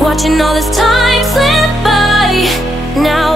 Watching all this time slip by. Now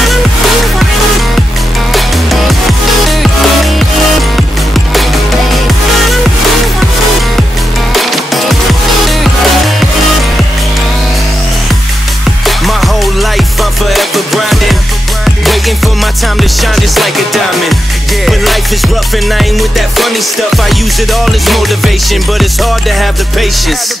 for my time to shine just like a diamond Yeah. But life is rough and I ain't with that funny stuff I use it all as motivation But it's hard to have the patience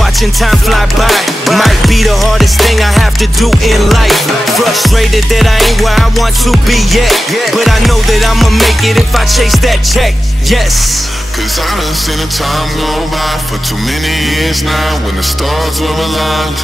Watching time fly by Might be the hardest thing I have to do in life Frustrated that I ain't where I want to be yet But I know that I'ma make it if I chase that check Yes Cause I done seen the time go by for too many years now when the stars were aligned.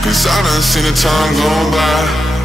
Cause I done seen the time go by.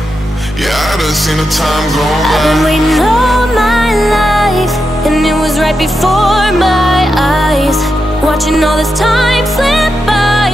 Yeah, I done seen the time go I've been waiting all my life, and it was right before my eyes. Watching all this time slip by.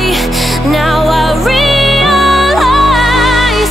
Now I realize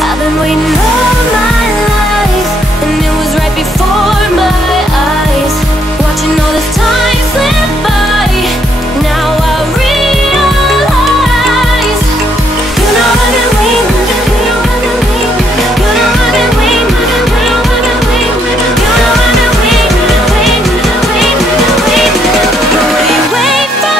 I've been waiting all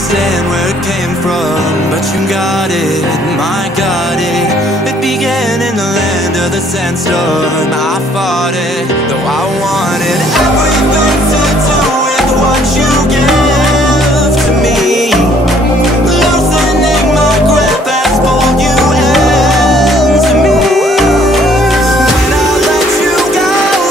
understand where it came from, but you got it, my got it. It began in the land of the sandstorm. I fought it, though I wanted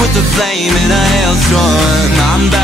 with the flame in a hailstorm. I'm back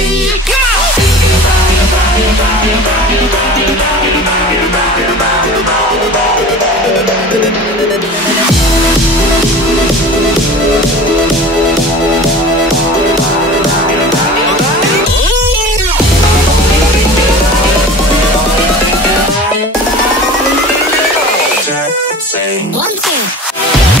one thing.